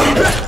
Ugh!